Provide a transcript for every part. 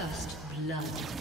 First blood.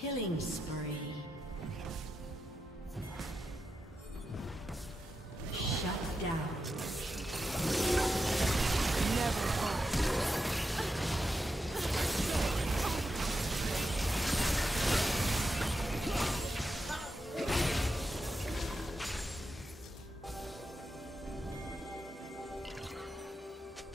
Killing spree.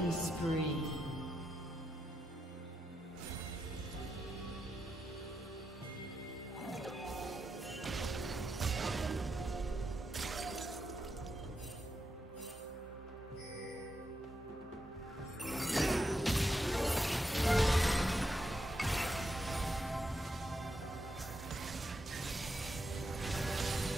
Killing spree.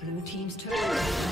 Blue Team's turret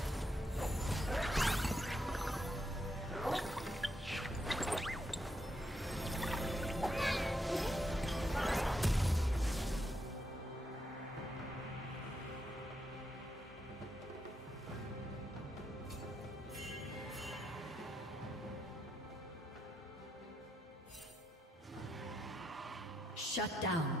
Shut down.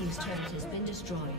Team's turret has been destroyed.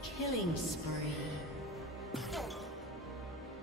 Killing spree.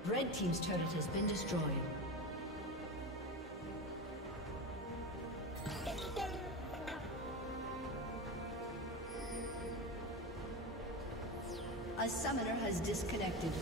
Red team's turret has been destroyed. A summoner has disconnected.